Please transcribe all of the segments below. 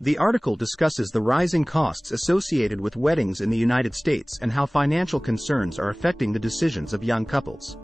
The article discusses the rising costs associated with weddings in the United States and how financial concerns are affecting the decisions of young couples.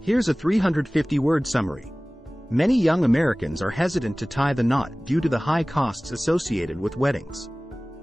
Here's a 350 word summary. Many young Americans are hesitant to tie the knot due to the high costs associated with weddings.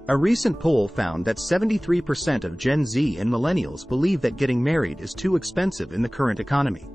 A recent poll found that 73% of Gen Z and millennials believe that getting married is too expensive in the current economy.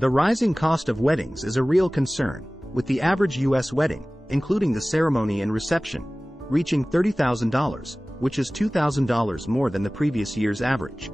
The rising cost of weddings is a real concern, with the average U.S. wedding, including the ceremony and reception, reaching $30,000, which is $2,000 more than the previous year's average.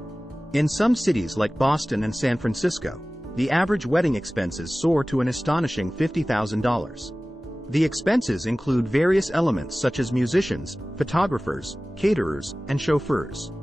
In some cities like Boston and San Francisco, the average wedding expenses soar to an astonishing $50,000. The expenses include various elements such as musicians, photographers, caterers, and chauffeurs.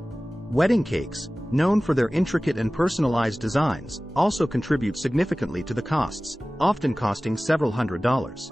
Wedding cakes, known for their intricate and personalized designs, also contribute significantly to the costs, often costing several hundred dollars.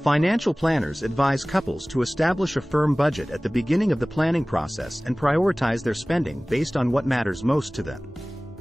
Financial planners advise couples to establish a firm budget at the beginning of the planning process and prioritize their spending based on what matters most to them.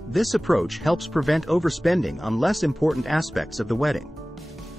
This approach helps prevent overspending on less important aspects of the wedding.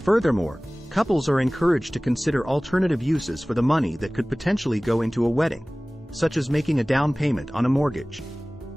Furthermore, couples are encouraged to consider alternative uses for the money that could potentially go into a wedding, such as making a down payment on a mortgage.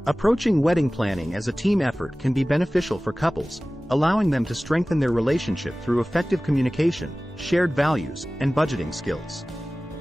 Approaching wedding planning as a team effort can be beneficial for couples, allowing them to strengthen their relationship through effective communication, shared values, and budgeting skills.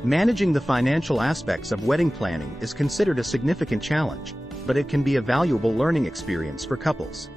Managing the financial aspects of wedding planning is considered a significant challenge, but it can be a valuable learning experience for couples.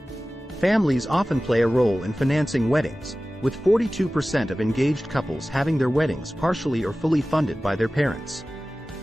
Families often play a role in financing weddings, with 42% of engaged couples having their weddings partially or fully funded by their parents.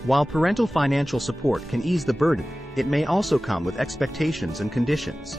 While parental financial support can ease the burden, it may also come with expectations and conditions.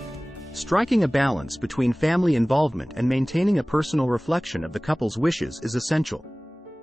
Striking a balance between family involvement and maintaining a personal reflection of the couple's wishes is essential.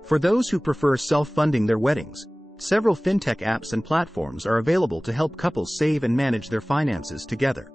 For those who prefer self-funding their weddings, several fintech apps and platforms are available to help couples save and manage their finances together.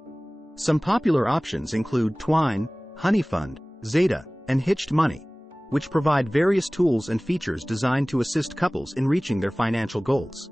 Some popular options include Twine, Honeyfund, Zeta, and Hitched Money, which provide various tools and features designed to assist couples in reaching their financial goals.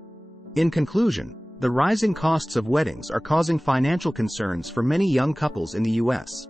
In conclusion, the rising costs of weddings are causing financial concerns for many young couples in the U.S.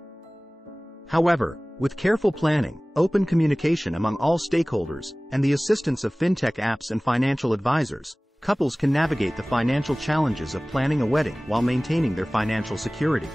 However, with careful planning, open communication among all stakeholders, and the assistance of fintech apps and financial advisors, couples can navigate the financial challenges of planning a wedding while maintaining their financial security.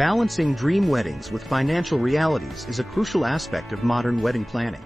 Balancing dream weddings with financial realities is a crucial aspect of modern wedding planning.